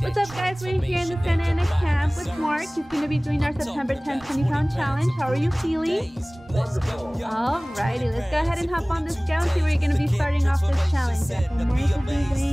What's up, guys? We're here in the Santa Ana camp with Mark. He's going to be doing our September 10 20 pound challenge. How are you feeling? Alrighty, let's go ahead and hop on this and see where you're going to be starting off this challenge. Mark will be weighing in at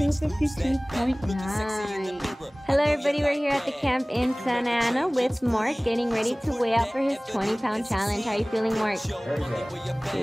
252.9. Hello everybody, we're here at the camp in Santa Ana with Mark getting ready to weigh out for his 20 pound challenge. How are you feeling Mark? You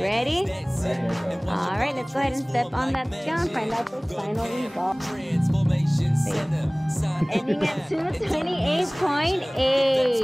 ready? Go. Alright, let's go ahead and step on that scale and find out the final result. Ending at 228.8.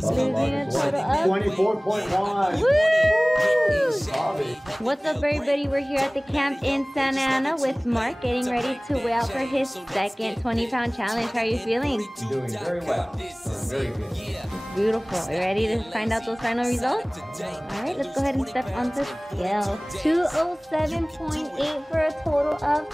24.1. What's up everybody, we're here at the camp in Santa Ana with Mark getting ready to weigh out for his second 20 pound challenge. How are you feeling? Doing very well. Doing very good. Beautiful. Are you ready to find out those final results? Alright, let's go ahead and step on the scale. 207.8 for a total of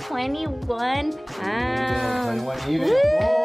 21 pounds. 21 even. Woo!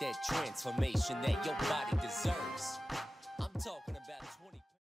That transformation that your body deserves?